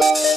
好，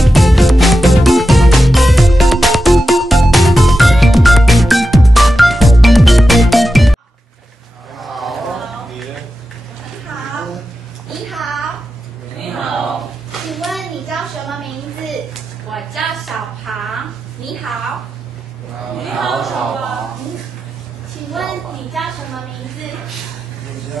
我叫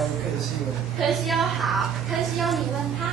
克西好，柯西欧你问他。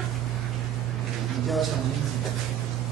你叫什么名字？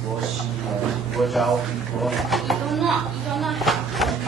我喜我叫伊多诺，伊多诺好，问他。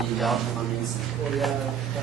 你叫什么名字？我叫呃，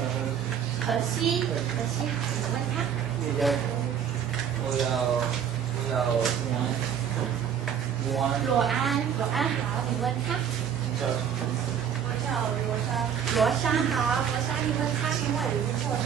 可西，可西好，你问他。你叫我要我要罗安，罗安好，你问他。你叫什么？我叫罗莎。罗莎好，罗莎你问他。我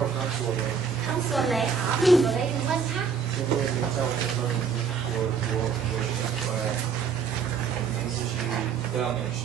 他左雷。康索雷好，索雷你问他。因为你叫我的时候，我我我我名字是不要美式，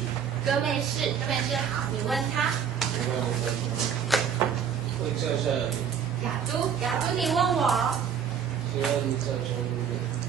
格美士，格美士好，你问他。因为我的我叫是雅都，雅都你问我。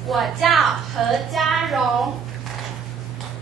我叫何家荣，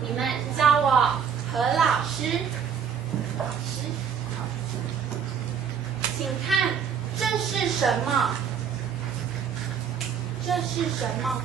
你们叫我何老师。老师，请看这是什么？这是什么？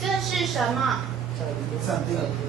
这是什么？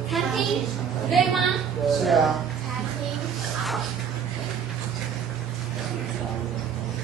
餐厅。对吗？是啊，餐厅，好。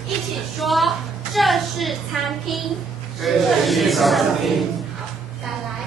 一起说，这是餐厅。这是餐厅。好，再来。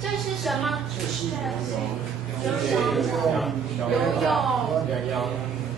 这是什么？这是游泳，游泳，两幺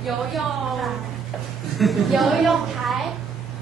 游泳，游泳台，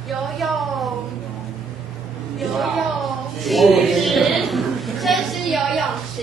游泳，游泳池，这是游泳池。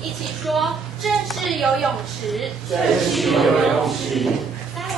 一起说，这是游泳池。这是游泳池，再来。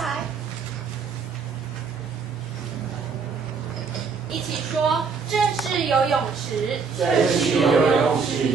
一起说，这是游泳池。这是游泳池，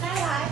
再来。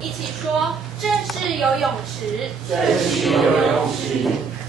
一起说，这是游泳池。这是游泳池，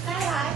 再来。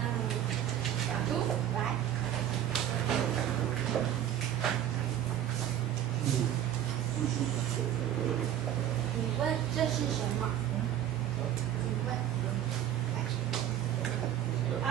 嗯，小猪来。你问这是什么？你问。来。好，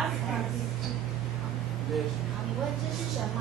你问这是什么？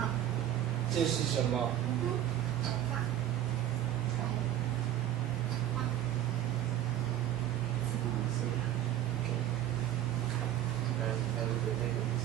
这是什么？嗯哼，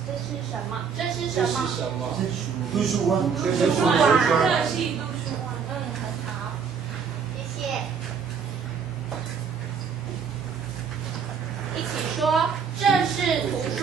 这是什么？这是什么这是？什么？图书馆。这是图书馆，馆这是图书馆，嗯，很好，谢谢。一起说，这是图书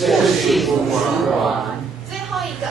这是图书馆，最后一个，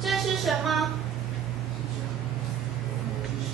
这是什么？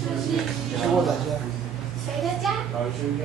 是我的家。谁的家？老师家，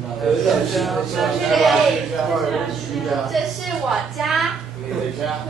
那老师家，个是家。这是我家。你的家，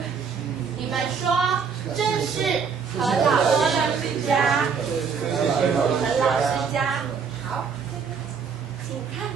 你们说，这是何老师家。何老师家。我看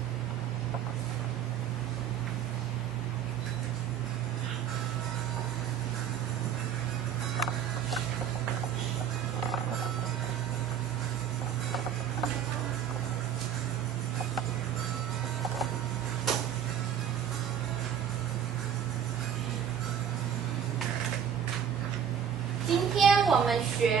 我们学，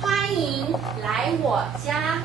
欢迎来我家。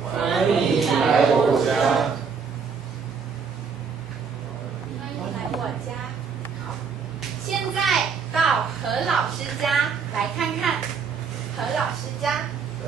欢迎来我家。欢迎来我家。好，现在到何老师家来看看何老师家。好，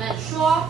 们说，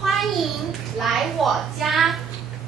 欢迎来我家。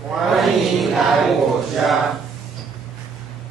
欢迎来我家。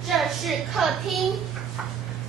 这是客厅、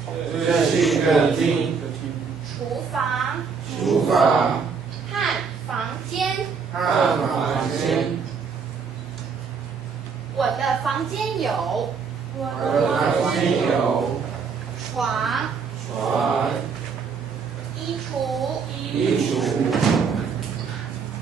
这是客厅、厨房厨房和房间。和房间。我的房间有我的房间有床、床、衣橱、衣橱、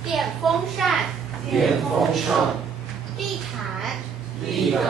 电风扇、电风扇、地毯地毯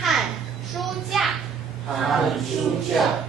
和书架。和书架。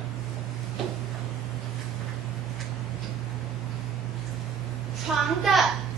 床的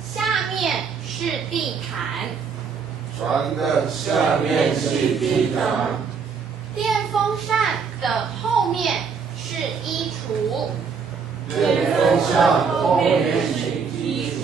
下面是地毯，床的下面是地毯，电风扇的后面是衣橱。电风扇后面是衣橱。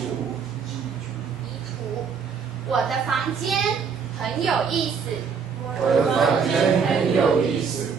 衣橱。我的房间很有意思，我的房间很有意思，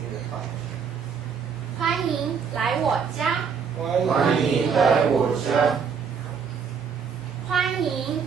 欢迎来我家，欢迎来我家，欢迎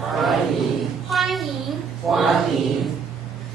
欢迎欢迎欢迎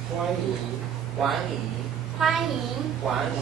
欢迎，欢迎，欢迎欢迎，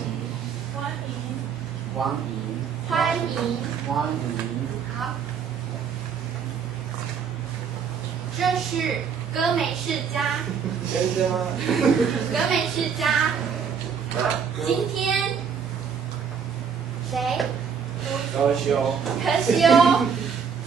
欢迎，欢迎。欢迎，欢迎好，这是歌美世家，真的吗？歌美世家。今天谁？高修，可修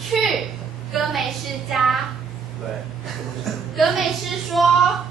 去歌美世家。对，格美师说：“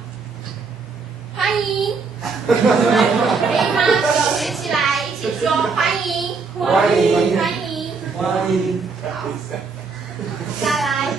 欢迎，可以吗？手举起来，一起说欢迎，欢迎欢迎。欢迎。再来，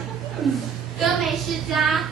歌美世家，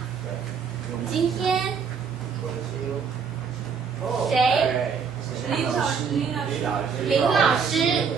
今天谁？林老师，林老师，林老师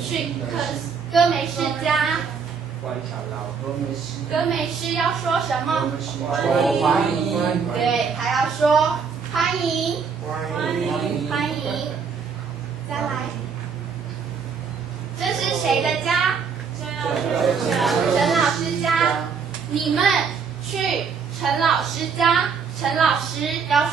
去歌歌美世家，歌美师要说什么？们是欢迎，对，还要说欢迎，欢迎。欢迎。再来，